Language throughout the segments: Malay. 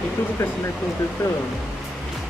Itu bukan snack betul,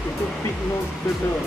Itu pigment betul.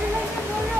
吃了这么多肉。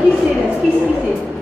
好き好き好き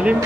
halim.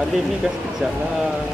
Alim. Alim ni gas kejap lah.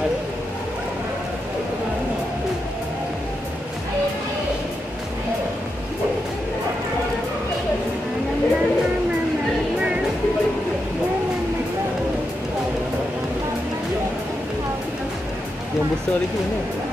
Yang besar itu ni.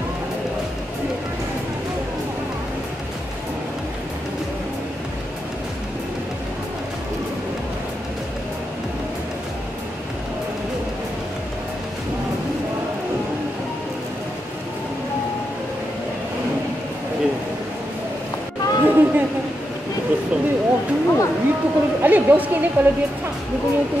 Kalau dia, Alif jauh sikit ni kalau dia tak dia punya tu.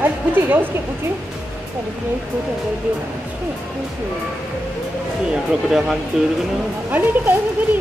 Alif, kucing jauh sikit kucing. Tak dia punya itu tu kalau dia. Kucing. Ni yang crocodile hunter tu kena. Alif dekat sana tadi.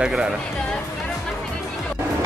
Dah gerak dah.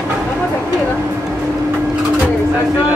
Apa tak clear lah. Satu,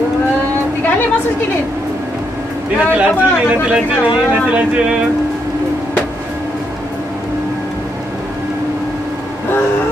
dua, tiga. Alif masuk sikit ni. Ni nanti laju sabar, ni, nanti laju ni, nanti laju.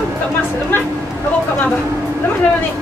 Buka mas, lemah. Abang buka mas, abang. Lemah dalam ni.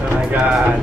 Oh my god.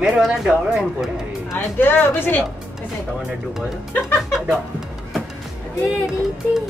Merah tak ada lah handphone ni. Ada. Pergi sini. Pergi sini. Tak mana duduk tu. Ada. Editing.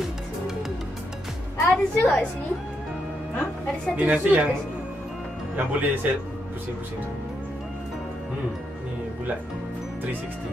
Ada juga sini. Ha? Ada satu Ni nanti zoom yang sini. yang boleh set pusing-pusing tu. Hmm. Ni bulat 360.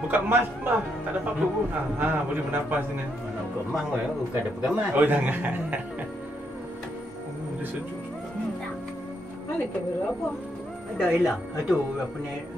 Buka emas mah, tak ada apa-apa Hmm. pun. Ha, ha, boleh bernafas dengan. Mana kau mah kau bukan ada pegang mat. Oh jangan. oh, dia sejuk juga. Mana kamera apa? Ada hilang. Aduh apa ni?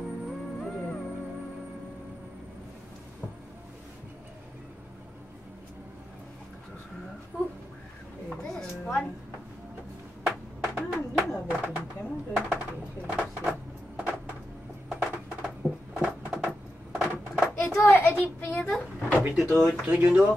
Itu edit punya tu. Tapi tu tu tujuan tu.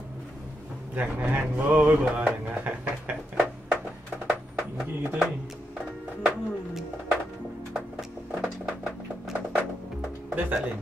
Jangan, oh, bah, jangan. Tinggi kita ni. Hmm. Best tak Lin?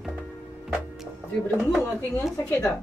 Dia berdengung lah telinga. Sakit tak?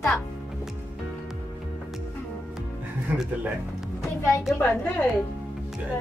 Tak. Dia telat. Dia pandai. Dia.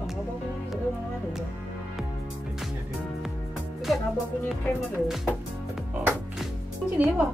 Oh, abang ni mana ada lah. IT ada. Kan abang punya kamera. Oh, okay. Macam ni apa?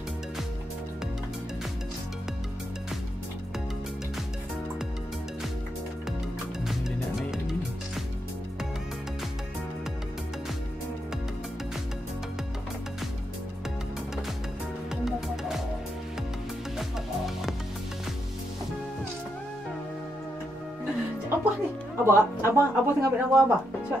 Apa ni? Abang, abang, abang tengah ambil nombor abang. Cepat.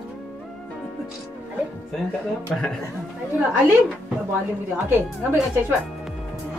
Saya tak dapat. Itulah Alim. Abang Alim punya. Okey, ambil kaca cepat.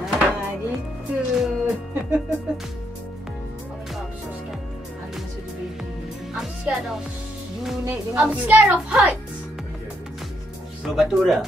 Ha, gitu. My god, I'm scared. Alim of. You naik dengan I'm scared of heights. Sebelum batu dah.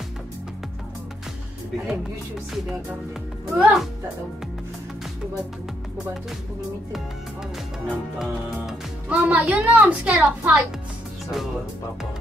Alim, you should see the ground there. Tak tahu. Berbatu. Berbatu 10 meter. Oh, nampak. Mama, you know I'm scared of heights. Sama apa-apa.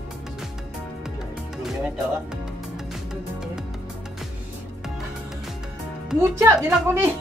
Belum jangan tahu lah. Ngucap je lah kau ni.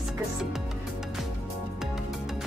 Sekesik.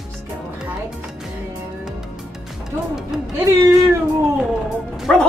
Scared of height. Don't, don't get it. From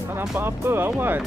Tak nampak apa awan.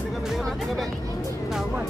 Lawan.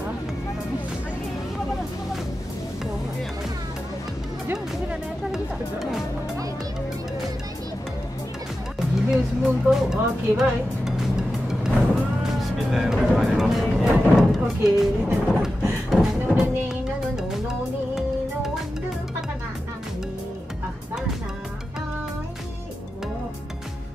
Jom kita nak naik atas lagi tak? Gila semua kau. Okey, bye. Bismillahirrahmanirrahim. Okey.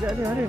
Sekejap dia, ada.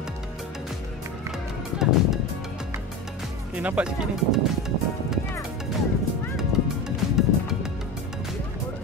Ni nampak sikit ni.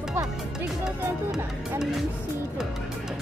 Papa, dia gunakan tu nak MC tu.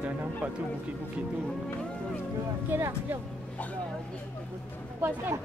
dah nampak tu bukit-bukit tu. Okey dah, jom. Puas kan?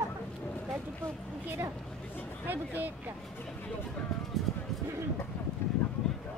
Dah jumpa bukit dah. Hai bukit dah.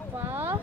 Apa?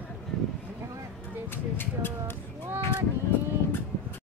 This is your warning.